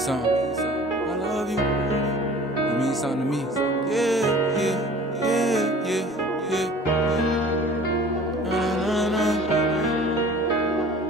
means something. I love you. It means something to me. Yeah, yeah, yeah, yeah, yeah. Na, na, na.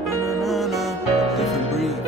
Na, na, na. Different breed.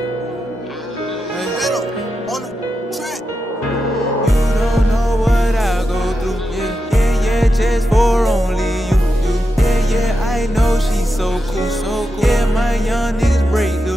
Hey. on the track. You don't know what I go through. Yeah, yeah, yeah, just for only you. you. Yeah, yeah, I know she's so cool, so cool. Yeah, my young niggas break the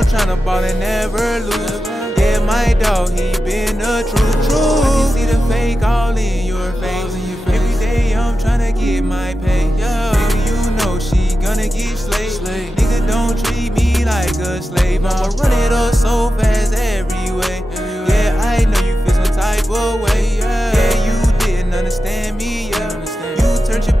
tryna ball and never lose. Yeah, my dog, he been truth, true. Can see the fake all in your face. Every day I'm tryna get my pay. Nigga, you know she gonna get slayed. Nigga, don't treat me like a slave. I'ma run it up so fast every way. Yeah, I know you feel some type of way. Yeah, you didn't understand me. Yeah, you turned your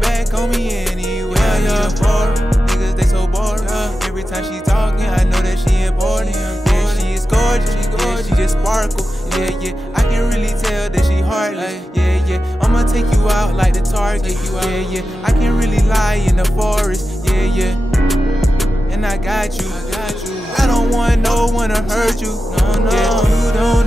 back on me anyway. Yeah, yeah, boring. Niggas they so boring. Every time she talking, I know that she important. Yeah, she is gorgeous. Yeah, she just sparkle. Yeah, yeah, I can really tell that she heartless. Yeah, yeah, I'ma take you out like the target. Yeah, yeah, I can really lie in the forest. Yeah, yeah, and I got you. I got you. I don't want no one to hurt you. No, no, yeah, you don't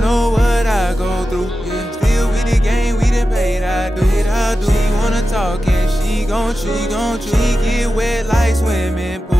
know what I go through. Yeah, still with the game, we done paid I do. I do. She wanna talk and she gon' she gon' She get wet like swimming pool.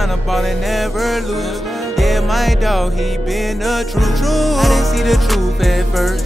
Tryna ball and never lose. Yeah, my dog, he been the truth. True. I didn't see the truth at first.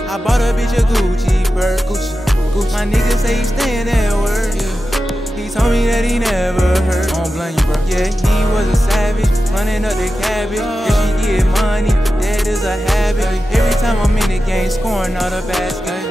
I bought a bitch a Gucci Gucci. My nigga say he staying at work. He told me that he never hurt. I don't blame you, bro. Yeah, he was a savage, running up the cabbage. If she get money, that is a habit. Every time I'm in the game, scoring all the baskets.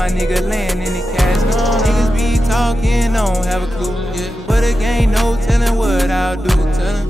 My nigga laying in the casket. Niggas be talking, don't have a clue. But again, no telling what I'll do.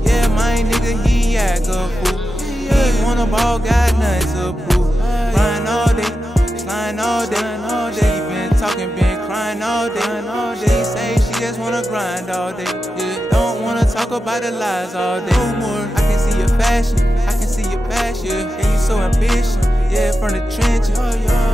Yeah, my nigga, he act a fool. He wanna ball, got nothing to prove. Crying all day, slime all day, all day. She been talking, been crying all day, all day. She say she just wanna grind all day. Yeah, don't wanna talk about the lies all day. No more. I can see your fashion, I can see your passion. Yeah, you so ambitious. Yeah, from the trenches. Yeah,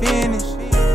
finish.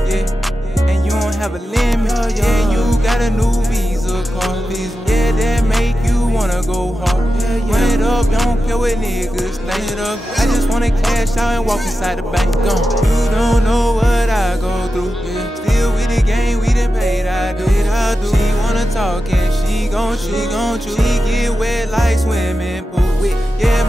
Yeah, and you don't have a limit. Yeah, you got a new visa card. Yeah, that make you wanna go hard. Run it up, you don't care what niggas think. it up. I just wanna cash out and walk inside the bank. Gone. You don't know what I go through. Yeah. Still with the game, we done paid. I do. I do. She wanna talk and she gon' she gon' chew. She get wet like swimming pool. Yeah,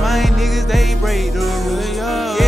my niggas they break the rules. Yeah,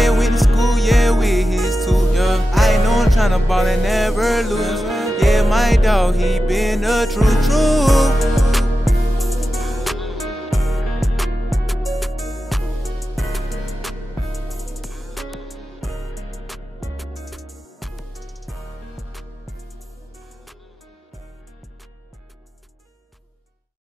tryna ball and never lose. Yeah, my dog, he been the true, true.